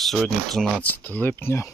Так, сьогодні 13 липня.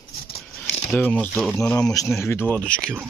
Дивимось до однорамочних відводочків,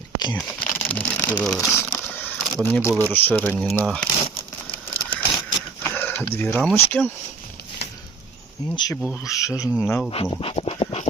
які дивились. Одні були розширені на дві рамочки, інші були розширені на одну.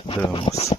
Дивимося.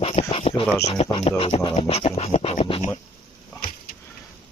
І враження там, де одна рамочка. Напевно, ми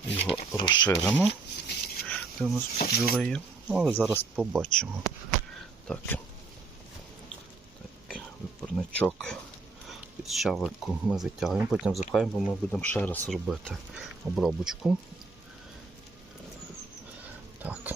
його розширимо. Дивимось, білеє. Ну, але зараз побачимо. Так. Випарничок під щавельку ми витягуємо, потім запхаємо, бо ми будемо ще раз робити обробочку. Так.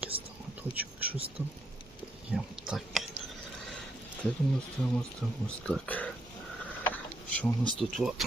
Якийсь там моточок, щось там є. Так. Дивимось, дивимось, дивимось. Так. Що у нас тут? От?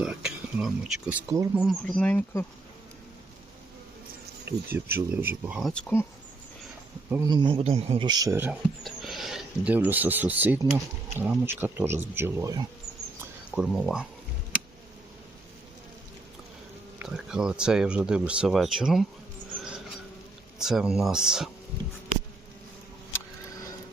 Так, рамочка з кормом гарненька. Тут є бджоли вже багатько. Напевно, ми будемо розширювати. Дивлюся сусідня, рамочка теж з бджолою. Кормова. Так, але це я вже дивлюся вечором. Це в нас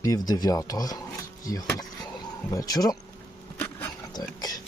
пів дев'ятого вечора. Так.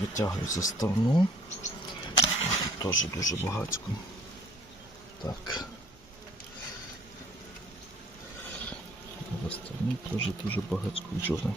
Витягую заставну. Тут теж дуже багатько. Так. Заставну теж дуже багатько бджоли.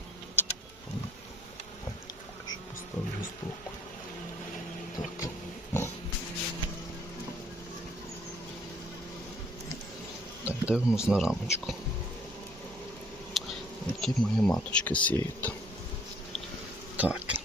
Що поставлю збоку. Так. Так, дивимось на рамочку. Які мої маточки сіють. Так.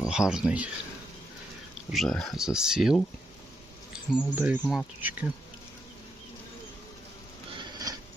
Що гарний вже засів молодої маточки.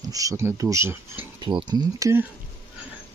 Ну, Що не дуже плотненький,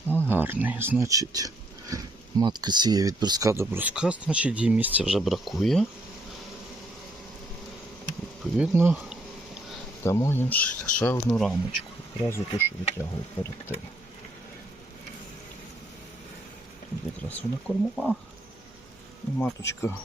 але гарний. Значить, матка сіє від бруска до бруска, значить їй місця вже бракує. Відповідно, дамо їм ще одну рамочку. Одразу ту, що витягую перед тим. Якраз вона кормова. І маточка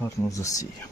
гарно засіє.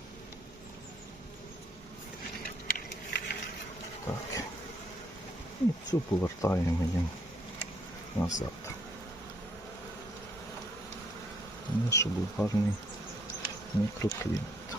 Так. І цю повертаємо їм назад. Щоб був гарний мікроклімат.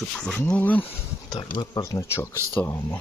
Цю повернули. Так, випарничок ставимо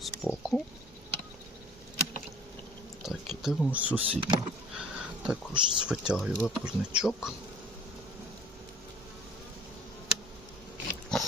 збоку. Так, і дивимося сусідню. Також витягую випарничок. Так.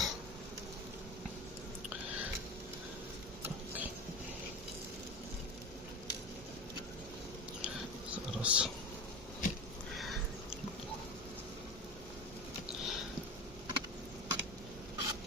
Зараз.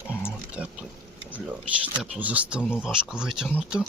О, теплий. Бляч, заставну важко витягнути.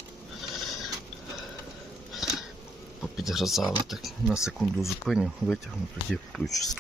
Попідгризали, так на секунду зупиню, витягну, тоді включусь.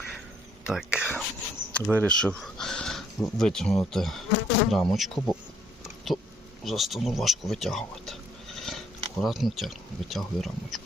Так, вирішив витягнути рамочку, бо то заставну важко витягувати. Акуратно тяг, витягую рамочку.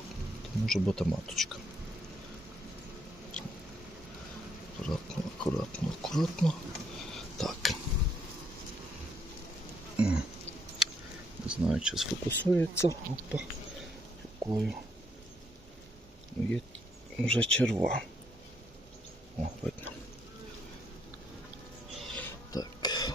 Там може бути маточка. Акуратно, акуратно, акуратно. Так. М. Не знаю, чи сфокусується. Опа. Рукою. Є вже черва. О, видно. Так.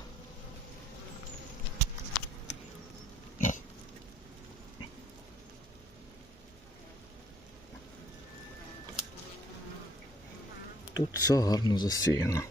Тут все гарно засіяно.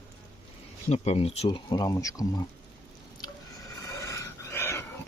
Напевно, цю рамочку ми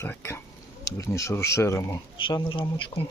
так, верніше розширимо на рамочку.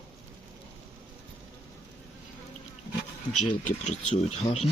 Бджілки працюють гарно.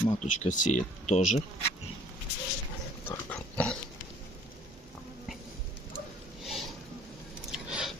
Маточка сіє теж. Так.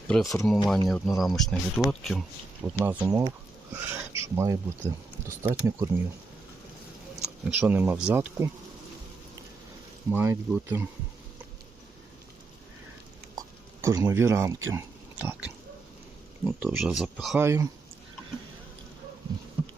При формуванні однорамочних відводків одна з умов, що має бути достатньо кормів. Якщо нема взятку, мають бути кормові рамки. Так. Ну то вже запихаю.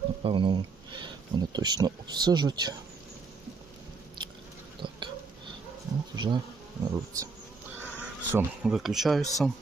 Напевно, вони точно обсижуть. Так. От вже на руці. Все, виключаюся.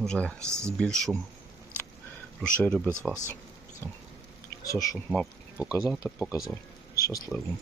Вже збільшу, розширю без вас. Все, Все, що мав показати, показав. Щасливо.